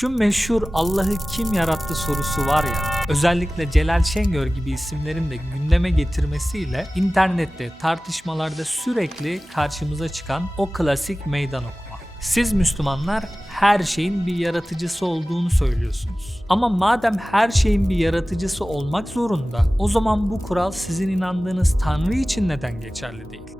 Şu meşhur Allah'ı kim yarattı sorusu var ya, özellikle Celal Şengör gibi isimlerin de gündeme getirmesiyle internette tartışmalarda sürekli karşımıza çıkan o klasik meydan okuma. Siz Müslümanlar her şeyin bir yaratıcısı olduğunu söylüyorsunuz. Ama madem her şeyin bir yaratıcısı olmak zorunda, o zaman bu kural sizin inandığınız Tanrı için neden geçerli değil?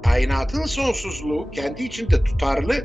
Kainatın sonsuzluğu kendi içinde tutarlı,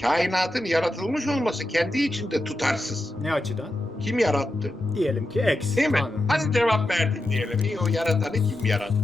kainatın yaratılmış olması kendi içinde tutarsız. Ne açıdan? Kim yarattı? Diyelim ki X. Değil mi? Tanrı. Hadi cevap verdin diyelim. İyi o yaratanı kim yarattı?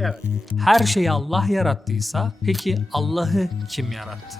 Evet. Her şeyi Allah yarattıysa peki Allah'ı kim yarattı?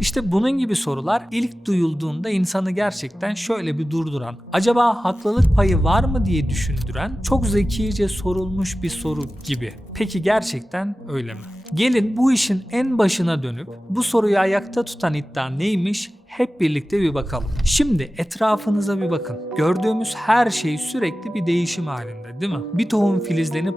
İşte bunun gibi sorular ilk duyulduğunda insanı gerçekten şöyle bir durduran, acaba haklılık payı var mı diye düşündüren, çok zekice sorulmuş bir soru gibi. Peki gerçekten öyle mi? Gelin bu işin en başına dönüp bu soruyu ayakta tutan iddia neymiş hep birlikte bir bakalım. Şimdi etrafınıza bir bakın. Gördüğümüz her şey sürekli bir değişim halinde değil mi? Bir tohum filizlenip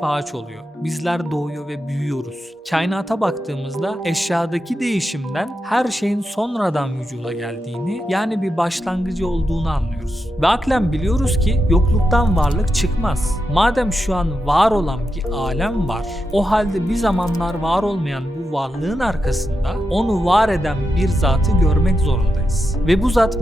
ağaç oluyor. Bizler doğuyor ve büyüyoruz. Kainata baktığımızda eşyadaki değişimden her şeyin sonradan vücuda geldiğini yani bir başlangıcı olduğunu anlıyoruz. Ve aklen biliyoruz ki yokluktan varlık çıkmaz. Madem şu an var olan bir alem var, o halde bir zamanlar var olmayan bu varlığın arkasında onu var eden bir zatı görmek zorundayız. Ve bu zat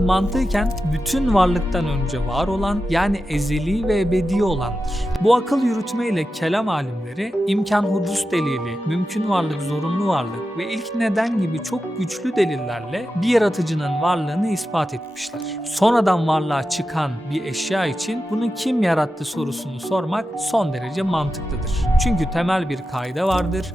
mantıken bütün varlıktan önce var olan yani ezeli ve ebedi olandır. Bu akıl yürütmeyle kelam alimleri imkan hudus delili, mümkün varlık, zorunlu varlık ve ilk neden gibi çok güçlü delillerle bir yaratıcının varlığını ispat etmişler. Sonradan varlığa çıkan bir eşya için bunu kim yarattı sorusunu sormak son derece mantıklıdır. Çünkü temel bir kaide vardır.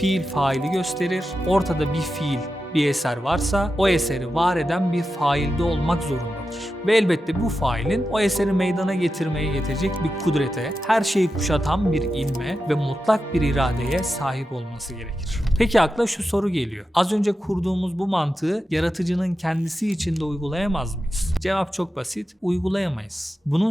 Fiil faili gösterir. Ortada bir fiil bir eser varsa o eseri var eden bir failde olmak zorundadır. Ve elbette bu failin o eseri meydana getirmeye yetecek bir kudrete, her şeyi kuşatan bir ilme ve mutlak bir iradeye sahip olması gerekir. Peki akla şu soru geliyor. Az önce kurduğumuz bu mantığı yaratıcının kendisi için de uygulayamaz mıyız? Cevap çok basit. Uygulayamayız. Bunun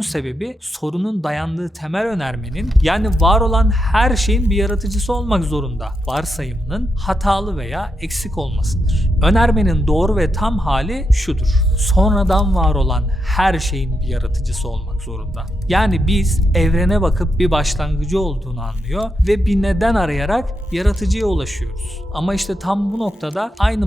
sebebi sorunun dayandığı temel önermenin yani var olan her şeyin bir yaratıcısı olmak zorunda varsayımının hatalı veya eksik olmasıdır. Önermenin doğru ve tam hali şudur. Sonradan var olan her şeyin bir yaratıcısı olmak zorunda. Yani biz evrene bakıp bir başlangıcı olduğunu anlıyor ve bir neden arayarak yaratıcıya ulaşıyoruz. Ama işte tam bu noktada aynı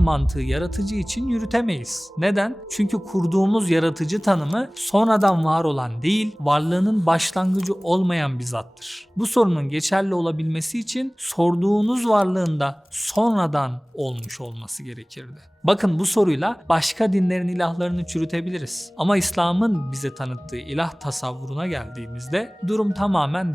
mantığı yaratıcı için yürütemeyiz. Neden? Çünkü kurduğumuz yaratıcı tanımı sonradan var olan değil, varlığının başlangıcı olmayan bir zattır. Bu sorunun geçerli olabilmesi için sorduğunuz varlığında sonradan olmuş olması gerekirdi. Bakın bu soruyla başka dinlerin ilahlarını çürütebiliriz. Ama İslam'ın bize tanıttığı ilah tasavvuruna geldiğimizde durum tamamen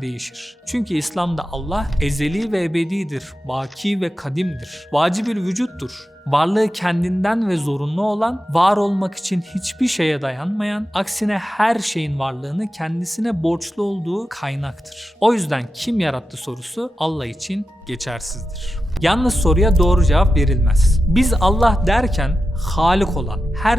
değişir. Çünkü İslam'da Allah ezeli ve ebedidir, baki ve kadimdir, vacibül vücuttur. Varlığı kendinden ve zorunlu olan, var olmak için hiçbir şeye dayanmayan, aksine her şeyin varlığını kendisine borçlu olduğu kaynaktır. O yüzden kim yarattı sorusu Allah için geçersizdir. Yalnız soruya doğru cevap verilmez. Biz Allah derken Halik olan, her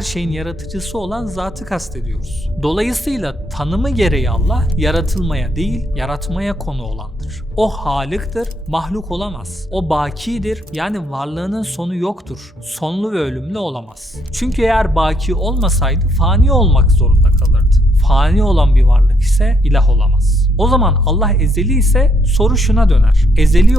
şeyin yaratıcısı olan zatı kastediyoruz. Dolayısıyla tanımı gereği Allah yaratılmaya değil, yaratmaya konu olandır. O Halık'tır, mahluk olamaz. O bakidir, yani varlığının sonu yoktur. Sonlu ve ölümlü olamaz. Çünkü eğer baki olmasaydı fani olmak zorunda kalırdı. Fani olan bir varlık ise ilah olamaz. O zaman Allah ezeli ise soru şuna döner. Ezeli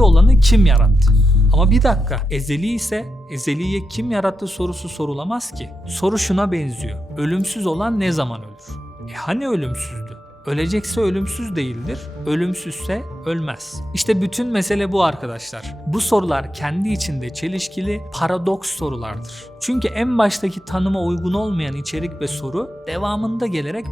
olanı kim yarattı? Ama bir dakika, ezeli ise ezeliye kim yarattı sorusu sorulamaz ki. Soru şuna benziyor. Ölümsüz olan ne zaman ölür? E hani ölümsüzdü? Ölecekse ölümsüz değildir, ölümsüzse ölmez. İşte bütün mesele bu arkadaşlar. Bu sorular kendi içinde çelişkili, paradoks sorulardır. Çünkü en baştaki tanıma uygun olmayan içerik ve soru devamında gelerek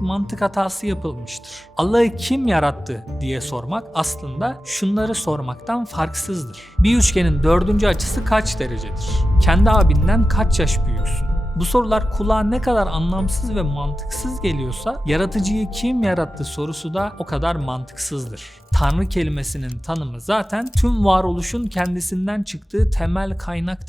mantık hatası yapılmıştır. Allah'ı kim yarattı diye sormak aslında şunları sormaktan farksızdır. Bir üçgenin dördüncü açısı kaç derecedir? Kendi abinden kaç yaş büyüksün? Bu sorular kulağa ne kadar anlamsız ve mantıksız geliyorsa yaratıcıyı kim yarattı sorusu da o kadar mantıksızdır. Tanrı kelimesinin tanımı zaten tüm varoluşun kendisinden çıktığı temel kaynak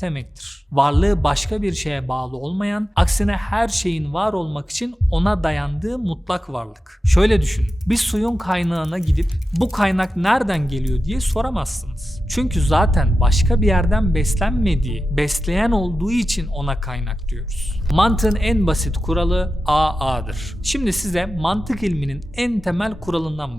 demektir. Varlığı başka bir şeye bağlı olmayan, aksine her şeyin var olmak için ona dayandığı mutlak varlık. Şöyle düşünün. Bir suyun kaynağına gidip bu kaynak nereden geliyor diye soramazsınız. Çünkü zaten başka bir yerden beslenmediği, besleyen olduğu için ona kaynak diyoruz. Mantığın en basit kuralı A A'dır. Şimdi size mantık ilminin en temel kuralından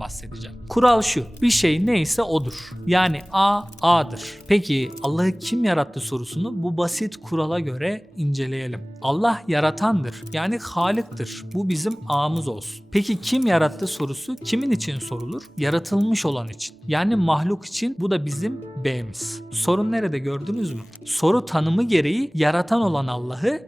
bahsedeceğim. Kural şu. Bir şey neyse odur. Yani A A'dır. Peki Allah'ı kim yarattı sorusunu bu basit kurala göre inceleyelim. Allah yaratandır. Yani Halık'tır. Bu bizim A'mız olsun. Peki kim yarattı sorusu kimin için sorulur? Yaratılmış olan için. Yani mahluk için bu da bizim B'miz. Sorun nerede gördünüz mü? Soru tanımı gereği yaratan olan Allah'ı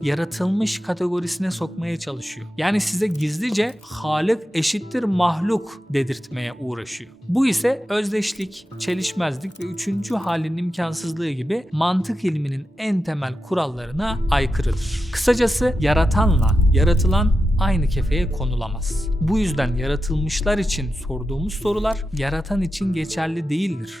yaratılmış kategorisine sokmaya çalışıyor. Yani size gizlice Halık eşittir mahluk dedirtmeye uğraşıyor. Bu ise özdeşlik, çelişmezlik ve üçüncü halin imkansızlığı gibi mantık ilminin en temel kurallarına aykırıdır. Kısacası yaratanla yaratılan aynı kefeye konulamaz. Bu yüzden yaratılmışlar için sorduğumuz sorular yaratan için geçerli değildir.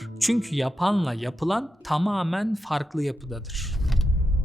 Çünkü yapanla yapılan tamamen farklı yapıdadır.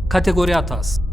Kategori hatası.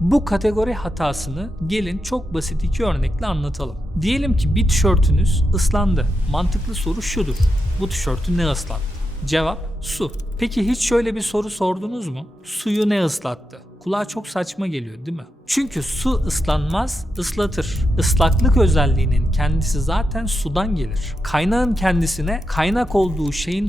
Bu kategori hatasını gelin çok basit iki örnekle anlatalım. Diyelim ki bir tişörtünüz ıslandı. Mantıklı soru şudur. Bu tişörtü ne ıslattı? Cevap su. Peki hiç şöyle bir soru sordunuz mu? Suyu ne ıslattı? Kulağa çok saçma geliyor değil mi? Çünkü su ıslanmaz, ıslatır. Islaklık özelliğinin kendisi zaten sudan gelir. Kaynağın kendisine kaynak olduğu şeyin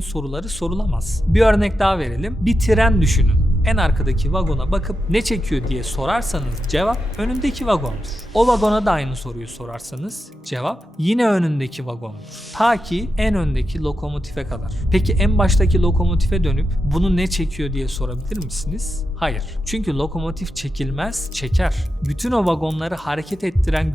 soruları sorulamaz. Bir örnek daha verelim. Bir tren düşünün en arkadaki vagona bakıp ne çekiyor diye sorarsanız cevap önündeki vagondur. O vagona da aynı soruyu sorarsanız cevap yine önündeki vagondur. Ta ki en öndeki lokomotife kadar. Peki en baştaki lokomotife dönüp bunu ne çekiyor diye sorabilir misiniz? Hayır. Çünkü lokomotif çekilmez, çeker. Bütün o vagonları hareket ettiren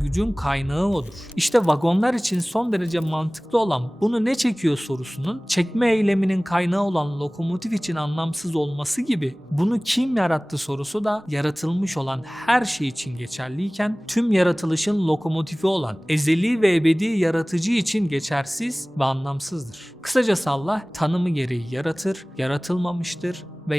gücün kaynağı odur. İşte vagonlar için son derece mantıklı olan bunu ne çekiyor sorusunun çekme eyleminin kaynağı olan lokomotif için anlamsız olması gibi bunu kim yarattı sorusu da yaratılmış olan her şey için geçerliyken tüm yaratılışın lokomotifi olan ezeli ve ebedi yaratıcı için geçersiz ve anlamsızdır. Kısacası Allah tanımı gereği yaratır, yaratılmamıştır ve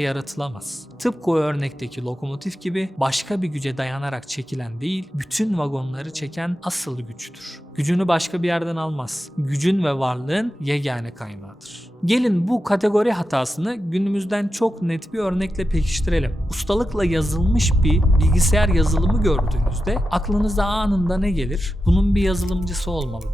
yaratılamaz. Tıpkı o örnekteki lokomotif gibi başka bir güce dayanarak çekilen değil, bütün vagonları çeken asıl güçtür. Gücünü başka bir yerden almaz. Gücün ve varlığın yegane kaynağıdır. Gelin bu kategori hatasını günümüzden çok net bir örnekle pekiştirelim. Ustalıkla yazılmış bir bilgisayar yazılımı gördüğünüzde aklınıza anında ne gelir? Bunun bir yazılımcısı olmalı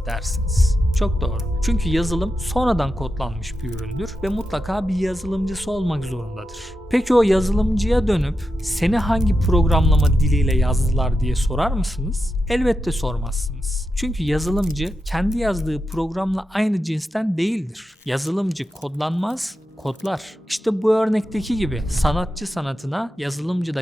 dersiniz. Çok doğru. Çünkü yazılım sonradan kodlanmış bir üründür ve mutlaka bir yazılımcısı olmak zorundadır. Peki o yazılımcıya dönüp seni hangi programlama diliyle yazdılar diye sorar mısınız? Elbette sormazsınız. Çünkü yazılımcı kendi yazdığı programla aynı cinsten değildir. Yazılımcı kodlanmaz, kodlar. İşte bu örnekteki gibi sanatçı sanatına, yazılımcı da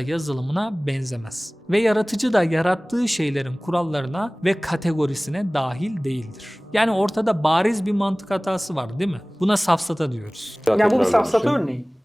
yazılımına benzemez. Ve yaratıcı da yarattığı şeylerin kurallarına ve kategorisine dahil değildir. Yani ortada bariz bir mantık hatası var değil mi? Buna safsata diyoruz. Yani bu bir safsata örneği.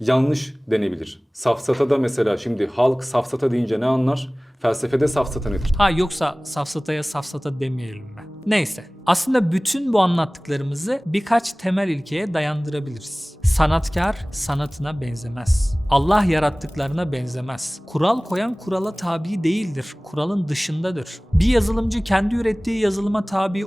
Yanlış denebilir. Safsata da mesela şimdi halk safsata deyince ne anlar? Felsefede safsata nedir? Ha yoksa safsataya safsata demeyelim mi? Neyse. Aslında bütün bu anlattıklarımızı birkaç temel ilkeye dayandırabiliriz. Sanatkar sanatına benzemez. Allah yarattıklarına benzemez. Kural koyan kurala tabi değildir. Kuralın dışındadır. Bir yazılımcı kendi ürettiği yazılıma tabi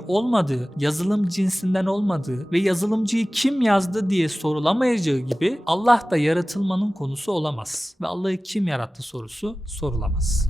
olmadığı, yazılım cinsinden olmadığı ve yazılımcıyı kim yazdı diye sorulamayacağı gibi Allah da yaratılmanın konusu olamaz. Ve Allah'ı kim yarattı sorusu sorulamaz.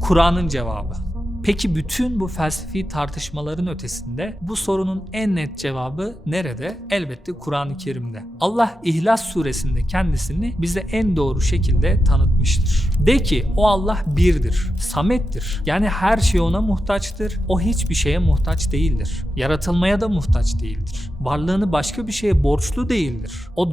Kur'an'ın cevabı. Peki bütün bu felsefi tartışmaların ötesinde bu sorunun en net cevabı nerede? Elbette Kur'an-ı Kerim'de. Allah İhlas suresinde kendisini bize en doğru şekilde tanıtmıştır. De ki o Allah birdir, samettir. Yani her şey ona muhtaçtır. O hiçbir şeye muhtaç değildir. Yaratılmaya da muhtaç değildir. Varlığını başka bir şeye borçlu değildir. O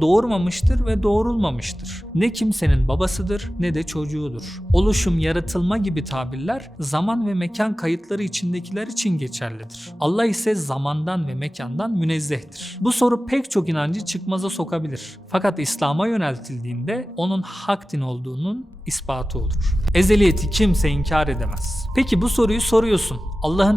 doğurmamıştır ve doğurulmamıştır. Ne kimsenin babasıdır ne de çocuğudur. Oluşum, yaratılma gibi tabirler zaman ve mekan kayıtları içindekiler için geçerlidir. Allah ise zamandan ve mekandan münezzehtir. Bu soru pek çok inancı çıkmaza sokabilir. Fakat İslam'a yöneltildiğinde onun hak din olduğunun ispatı olur. Ezeliyeti kimse inkar edemez. Peki bu soruyu soruyorsun. Allah'ın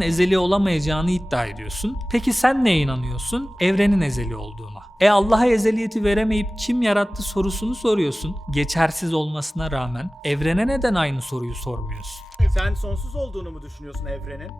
ezeli olamayacağını iddia ediyorsun. Peki sen neye inanıyorsun? Evrenin ezeli olduğuna. E Allah'a ezeliyeti veremeyip kim yarattı sorusunu soruyorsun. Geçersiz olmasına rağmen evrene neden aynı soruyu sormuyorsun? Sen sonsuz olduğunu mu düşünüyorsun evrenin?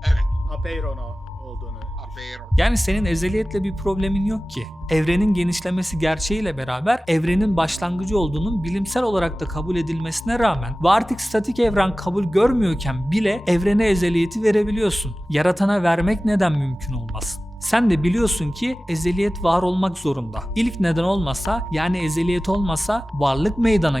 Evet. Apeiron olduğunu. Apeiron. Yani senin ezeliyetle bir problemin yok ki. Evrenin genişlemesi gerçeğiyle beraber evrenin başlangıcı olduğunun bilimsel olarak da kabul edilmesine rağmen ve artık statik evren kabul görmüyorken bile evrene ezeliyeti verebiliyorsun. Yaratana vermek neden mümkün olmasın? Sen de biliyorsun ki ezeliyet var olmak zorunda. İlk neden olmasa yani ezeliyet olmasa varlık meydana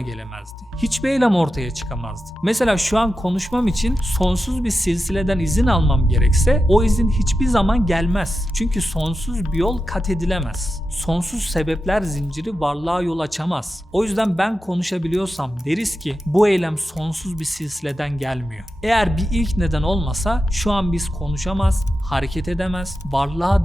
gelemezdi. Hiçbir eylem ortaya çıkamazdı. Mesela şu an konuşmam için sonsuz bir silsileden izin almam gerekse o izin hiçbir zaman gelmez. Çünkü sonsuz bir yol kat edilemez. Sonsuz sebepler zinciri varlığa yol açamaz. O yüzden ben konuşabiliyorsam deriz ki bu eylem sonsuz bir silsileden gelmiyor. Eğer bir ilk neden olmasa şu an biz konuşamaz, hareket edemez, varlığa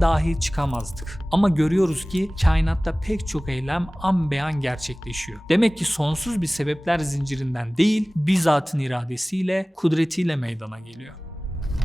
dahi çıkamazdık. Ama görüyoruz ki kainatta pek çok eylem an beyan gerçekleşiyor. Demek ki sonsuz bir sebepler zincirinden değil, bizzatın iradesiyle, kudretiyle meydana geliyor.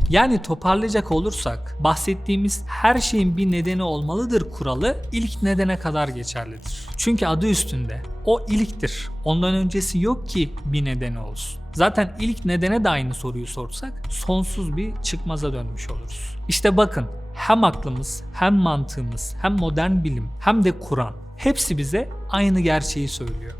Yani toparlayacak olursak bahsettiğimiz her şeyin bir nedeni olmalıdır kuralı ilk nedene kadar geçerlidir. Çünkü adı üstünde o ilktir. Ondan öncesi yok ki bir nedeni olsun. Zaten ilk nedene de aynı soruyu sorsak sonsuz bir çıkmaza dönmüş oluruz. İşte bakın hem aklımız hem mantığımız hem modern bilim hem de Kur'an hepsi bize aynı gerçeği söylüyor.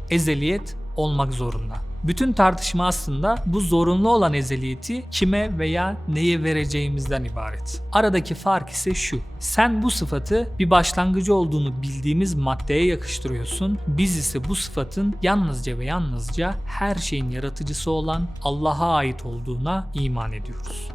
Ezeliyet olmak zorunda. Bütün tartışma aslında bu zorunlu olan ezeliyeti kime veya neye vereceğimizden ibaret. Aradaki fark ise şu. Sen bu sıfatı bir başlangıcı olduğunu bildiğimiz maddeye yakıştırıyorsun. Biz ise bu sıfatın yalnızca ve yalnızca her şeyin yaratıcısı olan Allah'a ait olduğuna iman ediyoruz.